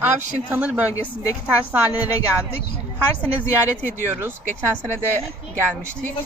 Avşin Tanır bölgesindeki tersanelere geldik. Her sene ziyaret ediyoruz. Geçen sene de gelmiştik.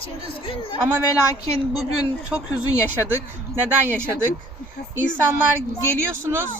Ama ve lakin bugün çok hüzün yaşadık. Neden yaşadık? İnsanlar geliyorsunuz.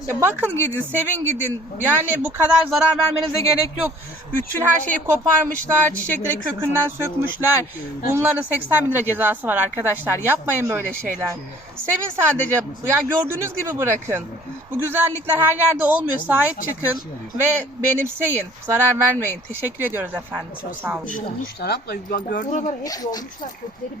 Ya bakın gidin, sevin gidin. Yani bu kadar zarar vermenize gerek yok. Bütün her şeyi koparmışlar, çiçekleri kökünden sökmüşler. Bunların 80 bin lira cezası var arkadaşlar. Yapmayın böyle şeyler. Sevin sadece. Ya gördüğünüz gibi bırakın. Bu güzellikler her yerde olmuyor. Sahip çıkın ve benimseyin. Zarar vermeyin. Teşekkür ediyoruz efendim. Çok sağ olun. Olmuşlar abla bak gördün mü? Buraları hep yolmuşlar. Kökleri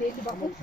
belli bakın.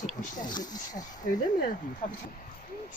Çekmişler, çekmişler. Öyle mi?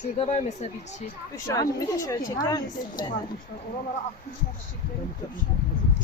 Şurada var mesela bir çiçek. Büşra'cığım bir de şöyle çeker misin? Oralara atmışlar çiçekleri.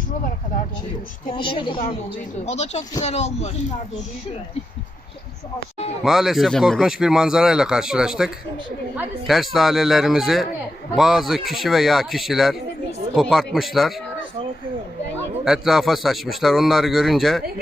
Şuralara kadar doluymuş. Tepelere kadar doluydu. O da çok güzel olmuş. Doluydu. Maalesef korkunç bir manzarayla karşılaştık. Ters lalelerimizi bazı kişi veya kişiler kopartmışlar. Etrafa saçmışlar. Onları görünce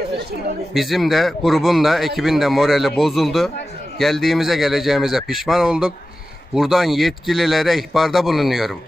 bizim de grubun da ekibin de morali bozuldu. Geldiğimize geleceğimize pişman olduk. Buradan yetkililere ihbarda bulunuyorum.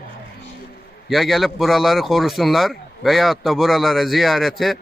Ya gelip buraları korusunlar veyahut da buralara ziyareti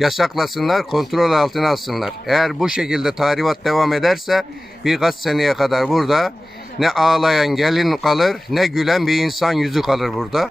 yasaklasınlar, kontrol altına alsınlar. Eğer bu şekilde tahribat devam ederse birkaç seneye kadar burada ne ağlayan gelin kalır ne gülen bir insan yüzü kalır burada.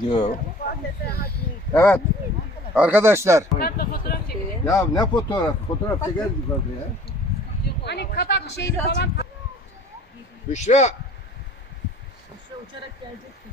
Yok. Evet. Arkadaşlar. Ya ne fotoğraf? Fotoğraf çekeriz yukarıda ya. Hani kapak şeyini falan Büşra. uçarak gelecekti.